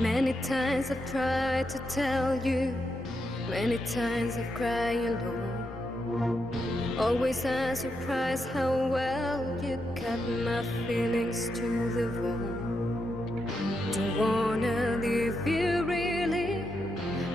Many times I've tried to tell you, many times I've cried alone. Always I'm surprised how well you cut my feelings to the bone. Don't wanna leave you really.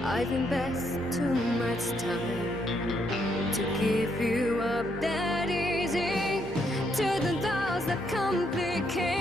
I've invested too much time to give you up that easy. To the thoughts that complicate.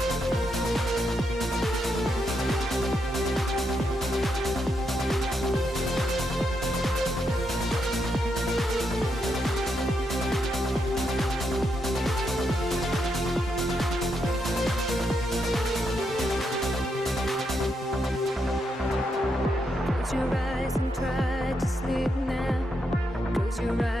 Close your eyes and try to sleep now. Close your eyes.